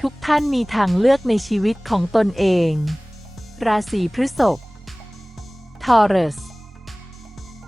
ทุกท่านมีทางเลือกในชีวิตของตนเอง ราศีพฤษภทอรัส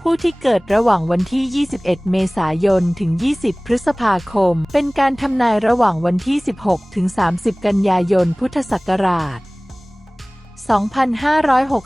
ผู้ที่เกิดระหว่างวันที่ 21 เมษายน ถึง 20 พฤษภาคม เป็นการทำนายระหว่างวันที่ 16 ถึง 30 กันยายน พุทธศักราช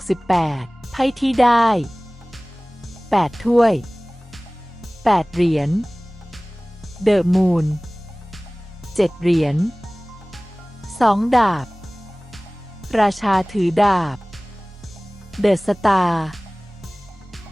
2568 ไพ่ที่ได้ 8 ถ้วย 8 เหรียญ เดอะมูน 7 เหรียญ สองดาบ ราชาถือดาบ เดอะสตาร์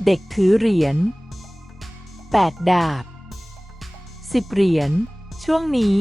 เด็กถือเหรียญแปดดาบสิบเหรียญช่วงนี้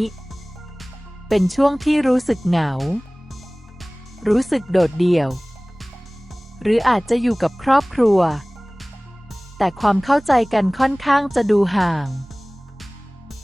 เป็นช่วงที่รู้สึกเหงา รู้สึกโดดเดี่ยว หรืออาจจะอยู่กับครอบครัว แต่ความเข้าใจกันค่อนข้างจะดูห่าง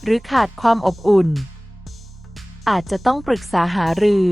หรือขาดความอบอุ่น อาจจะต้องปรึกษาหารือ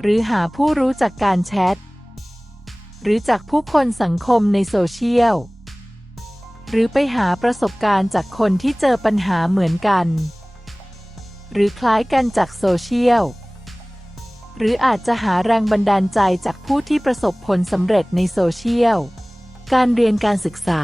หรือหาผู้รู้จากการแชท หรือจากผู้คนสังคมในโซเชียล หรือไปหาประสบการณ์จากคนที่เจอปัญหาเหมือนกัน หรือคล้ายกันจากโซเชียล หรืออาจจะหาแรงบันดาลใจจากผู้ที่ประสบผลสำเร็จในโซเชียล การเรียนการศึกษา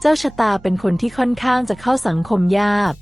เจ้าชะตาเป็นคนที่ค่อนข้างจะเข้าสังคมยาก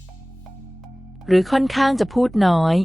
หรือค่อนข้างจะพูดน้อย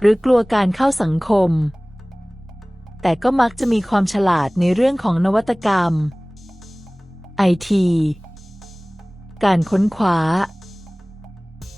หรือกลัวการเข้าสังคม แต่ก็มักจะมีความฉลาดในเรื่องของนวัตกรรมไอทีการค้นคว้า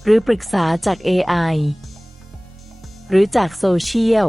หรือปรึกษาจาก AI หรือจากโซเชียล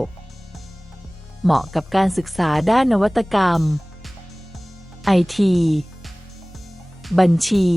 เหมาะกับการศึกษาด้านนวัตกรรมไอทีบัญชี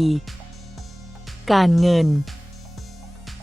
การเงิน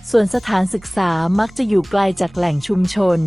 ส่วนสถานศึกษามักจะอยู่ไกลจากแหล่งชุมชน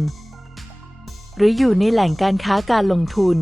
หรืออยู่ในแหล่งการค้าการลงทุน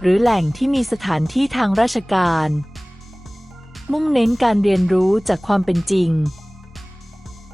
หรือแหล่งที่มีสถานที่ทางราชการ มุ่งเน้นการเรียนรู้จากความเป็นจริง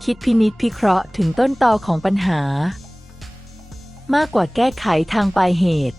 คิดพินิจพิเคราะห์ถึงต้นตอของปัญหา มากกว่าแก้ไขทางปลายเหตุ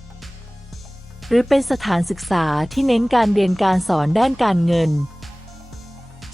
หรือเป็นสถานศึกษาที่เน้นการเรียนการสอนด้านการเงิน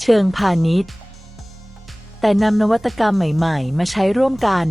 เชิงพาณิชย์ แต่นำนวัตกรรมใหม่ๆ มาใช้ร่วมกัน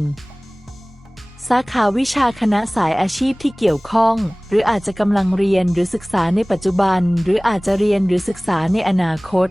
สาขาวิชาคณะสายอาชีพที่เกี่ยวข้อง หรืออาจจะกำลังเรียนหรือศึกษาในปัจจุบัน หรืออาจจะเรียนหรือศึกษาในอนาคต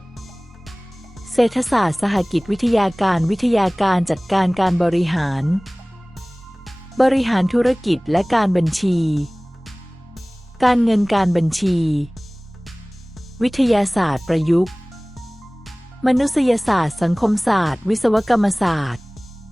เศรษฐศาสตร์สหกิจวิทยาการวิทยาการจัดการการบริหาร บริหารธุรกิจและการบัญชี การเงินการบัญชี วิทยาศาสตร์ประยุกต์ มนุษยศาสตร์ สังคมศาสตร์ วิศวกรรมศาสตร์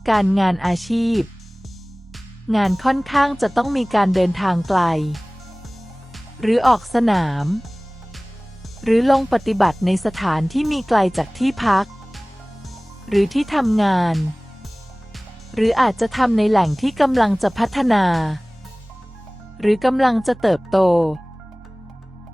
การงานอาชีพ งานค่อนข้างจะต้องมีการเดินทางไกล หรือออกสนาม หรือลงปฏิบัติในสถานที่มีไกลจากที่พัก หรือที่ทำงาน หรืออาจจะทำในแหล่งที่กำลังจะพัฒนา หรือกำลังจะเติบโต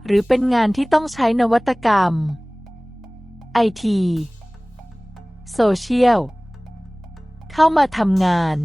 หรือเป็นงานที่ต้องใช้นวัตกรรม ไอทีโซเชียลเข้ามาทำงาน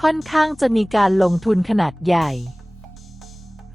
ค่อนข้างจะมีการลงทุนขนาดใหญ่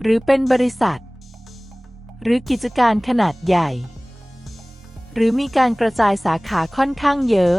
หรือเป็นบริษัท หรือกิจการขนาดใหญ่ หรือมีการกระจายสาขาค่อนข้างเยอะ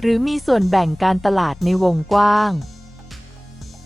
หรือมีส่วนแบ่งการตลาดในวงกว้าง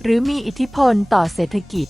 หรือมีอิทธิพลต่อเศรษฐกิจ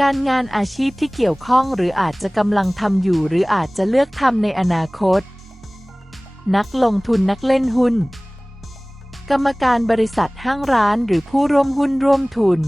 การงานอาชีพที่เกี่ยวข้องหรืออาจจะกำลังทำอยู่ หรืออาจจะเลือกทำในอนาคต นักลงทุนนักเล่นหุ้น กรรมการบริษัทห้างร้านหรือผู้ร่วมหุ้นร่วมทุน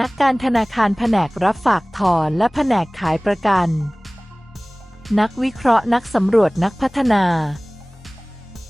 นักการธนาคารแผนกรับฝากถอนและแผนกขายประกัน นักวิเคราะห์นักสำรวจนักพัฒนา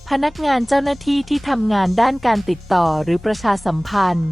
พนักงานเจ้าหน้าที่ที่ทำงานด้านการติดต่อหรือประชาสัมพันธ์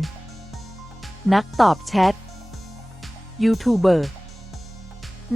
นักตอบแชท ยูทูบเบอร์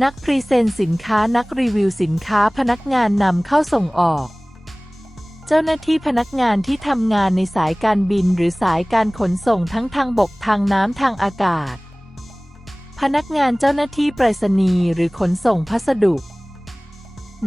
นักพรีเซนต์สินค้านักรีวิวสินค้าพนักงานนำเข้าส่งออก เจ้าหน้าที่พนักงานที่ทำงานในสายการบินหรือสายการขนส่งทั้งทางบกทางน้ำทางอากาศ พนักงานเจ้าหน้าที่ไปรษณีย์หรือขนส่งพัสดุ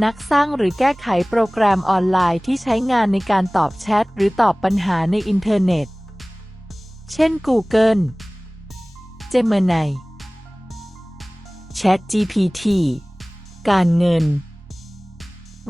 นักสร้างหรือแก้ไขโปรแกรมออนไลน์ที่ใช้งานในการตอบแชทหรือตอบปัญหาในอินเทอร์เน็ต เช่น Google Gemini ChatGPT การเงิน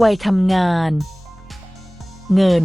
วัยทำงาน เงิน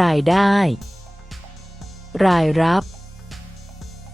รายได้ รายรับ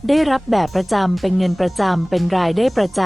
ได้รับแบบประจำเป็นเงินประจำเป็นรายได้ประจ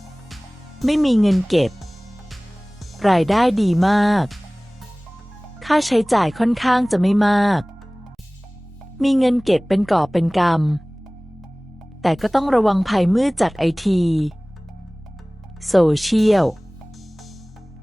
ำ ไม่มีเงินเก็บ รายได้ดีมาก ค่าใช้จ่ายค่อนข้างจะไม่มาก มีเงินเก็บเป็นก่อบเป็นกำ แต่ก็ต้องระวังภัยมืดจากไอทีโซเชียล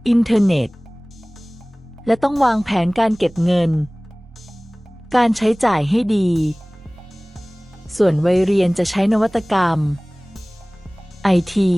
อินเทอร์เน็ต และต้องวางแผนการเก็บเงิน การใช้จ่ายให้ดี ส่วนวัยเรียนจะใช้นวัตกรรม ไอที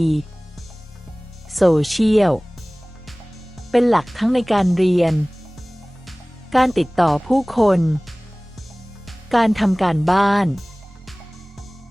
โซเชียล เป็นหลักทั้งในการเรียน การติดต่อผู้คน การทำการบ้าน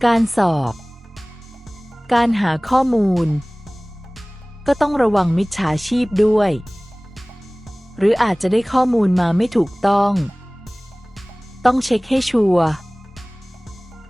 การสอบ การหาข้อมูล ก็ต้องระวังมิจฉาชีพด้วย หรืออาจจะได้ข้อมูลมาไม่ถูกต้อง ต้องเช็คให้ชัวร์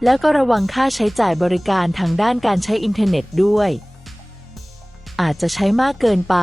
แล้วก็ระวังค่าใช้จ่ายบริการทางด้านการใช้อินเทอร์เน็ตด้วย อาจจะใช้มากเกินไป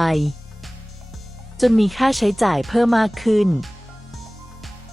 จนมีค่าใช้จ่ายเพิ่มมากขึ้น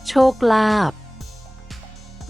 โชคลาภ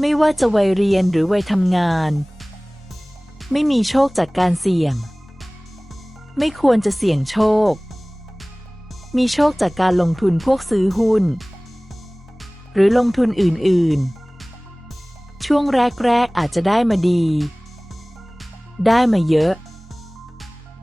ไม่ว่าจะวัยเรียนหรือวัยทำงาน ไม่มีโชคจากการเสี่ยง ไม่ควรจะเสี่ยงโชค มีโชคจากการลงทุนพวกซื้อหุ้น หรือลงทุนอื่น ๆ ช่วงแรก ๆ อาจจะได้มาดี ได้มาเยอะ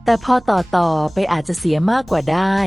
แต่พอต่อต่อๆไปอาจจะเสียมากกว่าได้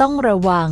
ต้องระวัง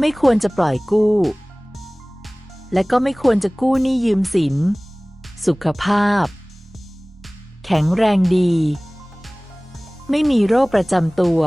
ไม่ควรจะปล่อยกู้ และก็ไม่ควรจะกู้หนี้ยืมสิน สุขภาพ แข็งแรงดี ไม่มีโรคประจำตัว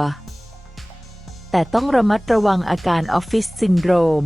แต่ต้องระมัดระวังอาการออฟฟิศซินโดรม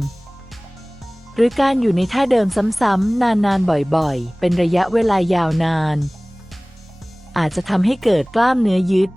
หรือการอยู่ในท่าเดิมซ้ำๆ นานๆ บ่อยๆ เป็นระยะเวลายาวนาน อาจจะทำให้เกิดกล้ามเนื้อยึด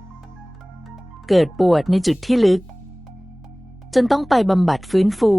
เกิดปวดในจุดที่ลึก จนต้องไปบำบัดฟื้นฟู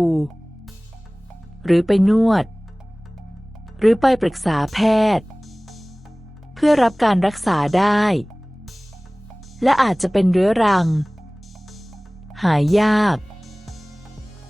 หรือไปนวด หรือไปปรึกษาแพทย์ เพื่อรับการรักษาได้ และอาจจะเป็นเรื้อรัง หายยาก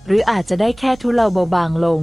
หรืออาจจะได้แค่ทุเลาเบาบางลง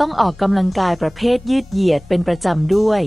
ต้องออกกำลังกายประเภทยืดเหยียดเป็นประจำด้วย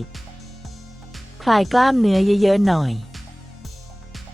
คลายกล้ามเนื้อเยอะๆหน่อย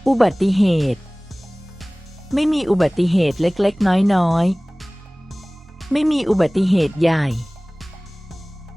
อุบัติเหตุ ไม่มีอุบัติเหตุเล็กๆ น้อยๆ ไม่มีอุบัติเหตุใหญ่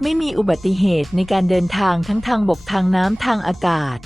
ไม่มีอุบัติเหตุในการเดินทางทั้งทางบกทางน้ำทางอากาศ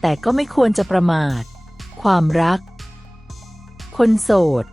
แต่ก็ไม่ควรจะประมาท ความรัก คนโสด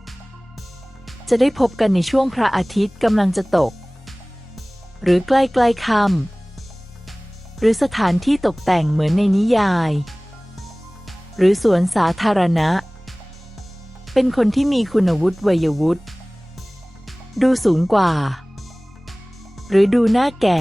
จะได้พบกันในช่วงพระอาทิตย์กำลังจะตก หรือใกล้ๆค่ำหรือสถานที่ตกแต่งเหมือนในนิยาย หรือสวนสาธารณะ เป็นคนที่มีคุณวุฒิวัยวุฒิ ดูสูงกว่า หรือดูหน้าแก่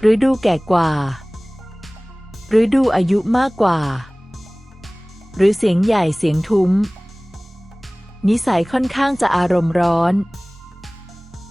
หรือดูแก่กว่า หรือดูอายุมากกว่า หรือเสียงใหญ่เสียงทุ้ม นิสัยค่อนข้างจะอารมณ์ร้อน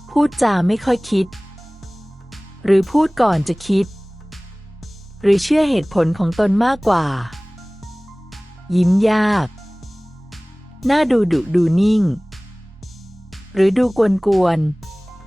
พูดจาไม่ค่อยคิด หรือพูดก่อนจะคิด หรือเชื่อเหตุผลของตนมากกว่า ยิ้มยาก หน้าดูดุดูนิ่ง รือดูกวนกวน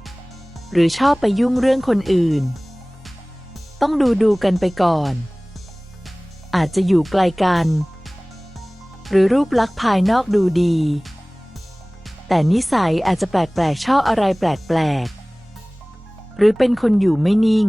ๆ หรือชอบไปยุ่งเรื่องคนอื่น ต้องดูดูกันไปก่อน อาจจะอยู่ไกลกัน หรือรูปลักษณ์ภายนอกดูดี แต่นิสัยอาจจะแปลกๆ ชอบอะไรแปลกๆ หรือเป็นคนอยู่ไม่นิ่ง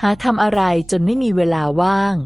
หาทำอะไรจนไม่มีเวลาว่าง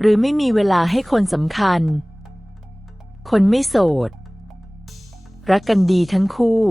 หรือไม่มีเวลาให้คนสำคัญ คนไม่โสด รักกันดีทั้งคู่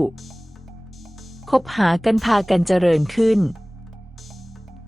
คบหากันพากันเจริญขึ้น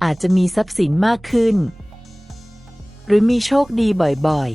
อาจจะมีทรัพย์สินมากขึ้น หรือมีโชคดีบ่อย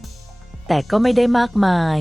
ๆ แต่ก็ไม่ได้มากมาย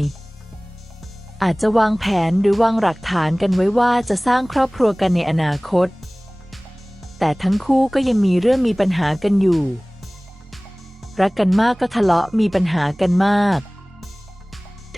อาจจะวางแผนหรือวางหลักฐานกันไว้ว่าจะสร้างครอบครัวกันในอนาคต แต่ทั้งคู่ก็ยังมีเรื่องมีปัญหากันอยู่ รักกันมากก็ทะเลาะมีปัญหากันมาก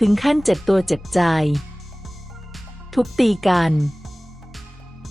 ถึงขั้นเจ็บตัวเจ็บใจ ทุบตีกัน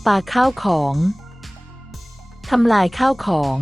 ปาข้าวของทำลายข้าวของ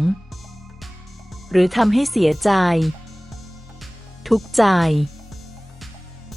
หรือทำให้เสียใจ ทุกข์ใจ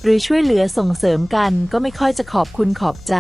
หรือช่วยเหลือส่งเสริมกันก็ไม่ค่อยจะขอบคุณขอบใจ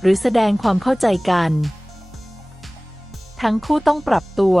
หรือแสดงความเข้าใจกัน ทั้งคู่ต้องปรับตัว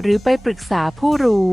หรือไปปรึกษาผู้รู้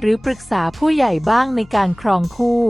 หรือปรึกษาผู้ใหญ่บ้างในการครองคู่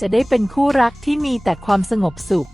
จะได้เป็นคู่รักที่มีแต่ความสงบสุข